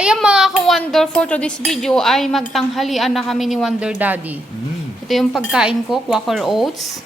Ayan mga ka-Wonder, for today's video ay magtanghalian na kami ni Wonder Daddy. Mm. Ito yung pagkain ko, Quaker Oats.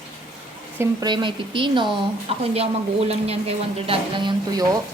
Siyempre may pipino. Ako hindi ako mag-uulam yan kay Wonder Daddy lang yung tuyo.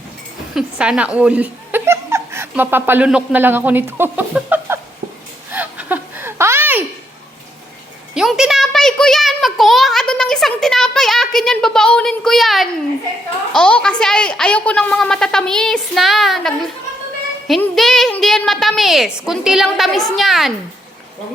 Sana all. Mapapalunok na lang ako nito. Ay! Yung tinapay ko yan! Magkuha ka doon ng isang tinapay. Akin yan, babaunin ko yan. Oo, kasi ay, ayaw ko ng mga matatamis na. Nag... Hindi, hindi yan matamis. Kunti lang tamis niyan.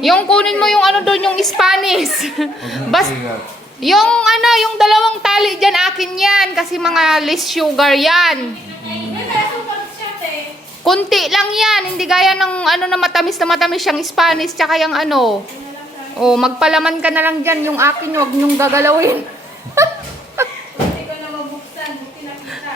Yung kunin mo yung ano doon, yung Spanish. Bas, yung ano, yung dalawang tali dyan, akin yan. Kasi mga less sugar yan. Kunti lang yan. Hindi gaya ng ano na matamis na matamis yung Spanish tsaka yung ano. Oh, magpalaman ka na lang dyan. Yung akin, huwag niyong gagalawin.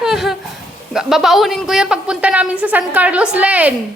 Ga- Babaunin ko yan pagpunta namin sa San Carlos, Len.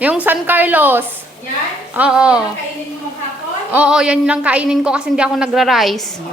Yung San Carlos. Yan? Oo. Kainin mo maghapon? Oo, yan lang kainin ko kasi hindi ako nagra-rice.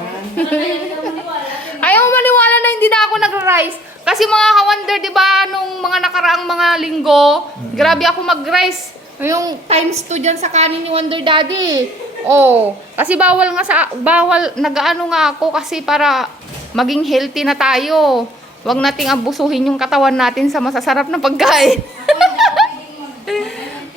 Ayaw maniwala na hindi na ako nagra-rice. Kasi mga ka-wonder, di ba, nung mga nakaraang mga linggo, grabe ako mag-rice. Yung times 2 dyan sa kanin ni Wonder Daddy. Oh, kasi bawal nga sa, bawal, nag-ano nga ako kasi para maging healthy na tayo. Huwag nating abusuhin yung katawan natin sa masasarap na pagkain.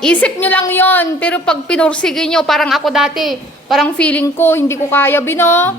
Isip nyo lang yon pero pag pinursige nyo, parang ako dati, parang feeling ko, hindi ko kaya, bino.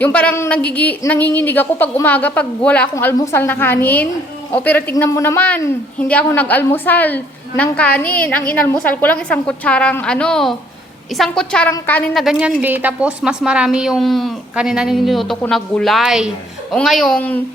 Yung parang nagigi, nanginginig ako pag umaga, pag wala akong almusal na kanin. O pero tignan mo naman, hindi ako nag-almusal ng kanin. Ang inalmusal ko lang isang kutsarang ano, isang kutsarang kanin na ganyan, be. Tapos mas marami yung kanina niluto ko na gulay. O ngayon,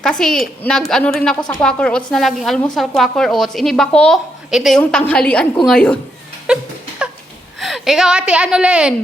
kasi nag-ano rin ako sa Quaker Oats na laging almusal Quaker Oats. Iniba ko, ito yung tanghalian ko ngayon. Ikaw, ate ano, Len?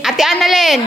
Ate Annalen.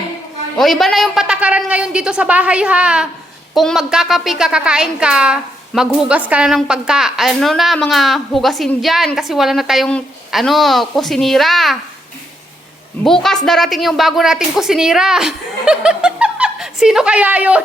O iba na yung patakaran ngayon dito sa bahay ha. Kung magkakape ka, kakain ka, maghugas ka na ng pagka, ano na, mga hugasin dyan kasi wala na tayong, ano, kusinira. Bukas darating yung bago nating kusinira. Sino kaya yun?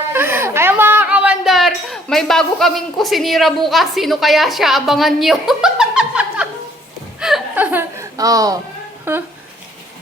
Ay, mga kawander, may bago kaming kusinira bukas. Sino kaya siya? Abangan nyo. oh.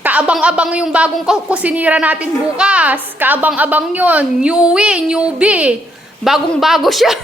Kaabang-abang yung bagong ku- kusinira natin bukas. Kaabang-abang yun. Newie, newbie. Bagong-bago siya.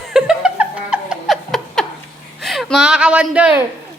Mga ka-wonder,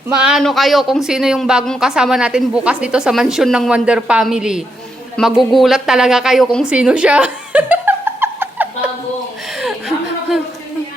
maano kayo kung sino yung bagong kasama natin bukas dito sa mansyon ng Wonder Family. Magugulat talaga kayo kung sino siya.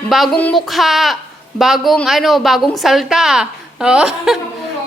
bagong mukha, bagong ano, bagong salta. Oh.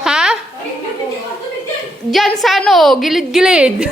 ha? Diyan sa ano, gilid-gilid.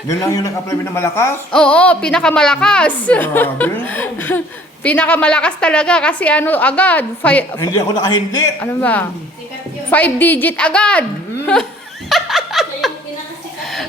Yun lang yung nag-apply na malakas. Oo, pinakamalakas. Pinakamalakas talaga kasi ano agad. Fi- Hindi ako nakahindi. ano ba? Five digit agad.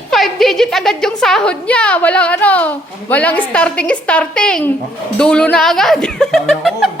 Five digit agad yung sahod niya. Walang ano, walang starting starting. Dulo na agad. Sana all.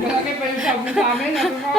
Malaki pa yung sabi sa amin. Ano ba?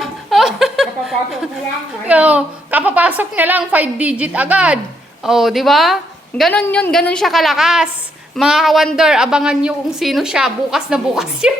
Kapapasok ko lang. Ay, Oo, kapapasok niya lang five digit agad. Oh, di ba? Ganon yun, ganon siya kalakas. Mga ka-wonder, abangan nyo kung sino siya. Bukas na bukas yan.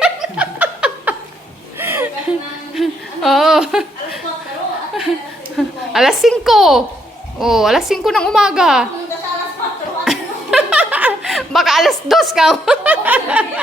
Oo. Alas 5. Oh, alas 5 ng umaga. Baka alas 2 ka.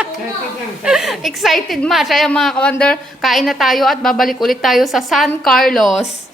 Excited match. Ay, mga ka-wonder, kain na tayo at babalik ulit tayo sa San Carlos.